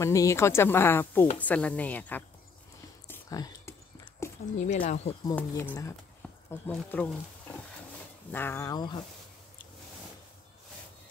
วันนี้เขาจะมาปลูกสะระแหน่ครับค่ะตอนนี้เวลาหกโมงเย็นนะครับหกโมงตรง หนาวครับ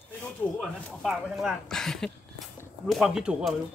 ไม่รู้ถูกหรือเปล่านะเอาฝากไว้ข้างล่างไม่รู้ความคิดถูกหรือเปล่าไม่รู้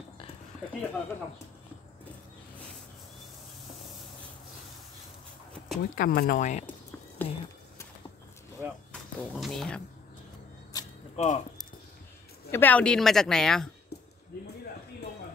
แต่ที่เราก็ทอุ้ยกำมาน้อยอะนี่ครับำแล้วปลูกตรงนี้ครับ แล้วก็จะไปเอาดินมาจากไหนอะ ดีมันนี่แหละที่ลงอะ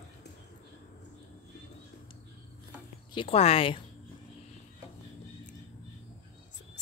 ขี้ควาย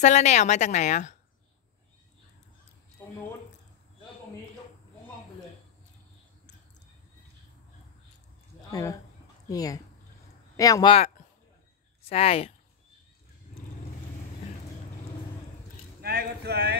สะระแหน่ออกมาจากไหนอะตรงนู้นแล้วตรงนี้ยกว่องๆไปเลยไหนปะนี่ไงนี่อย่างพ่อใช่นายก็สวย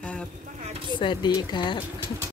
ครับ สวัสดีครับ